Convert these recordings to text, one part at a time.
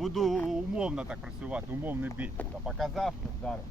буду умовно так працювати, умовний бій. Та показав, що вдарив.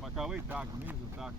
Боковий так, знизу так.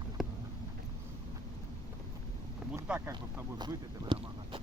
Буду так як би з тобою бити тебе намагати.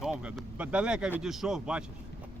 Довго, далеко відійшов, бачиш.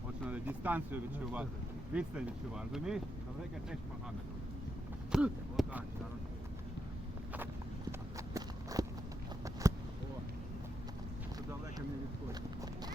От треба дистанцію відчувати. Відстань відчувати, розумієш? Далеко теж погано.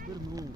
Вернув.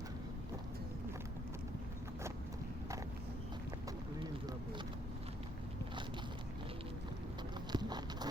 Блін, зробив.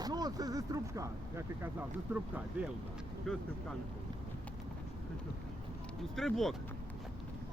Ну, це зі струбка, як ти казав, зі струбка. Де удар? Що з струбка не ходить? Ну, стрибок.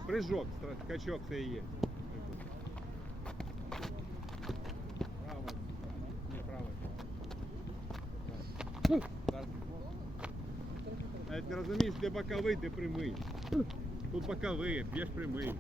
Прыжок, стра- скачок це і є. Право. Не право. Зараз. Навіть не розумієш, де боковий, де прямий. Тут боковий, б'єш прямий.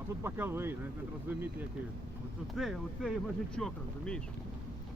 А тут боковий, навіть не розуміти який. Ось Оце, оце є мажичок, розумієш?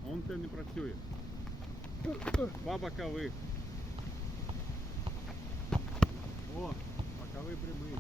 А он це не працює. Два бокових. О, боковий прямий.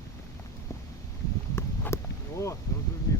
О, зрозумів.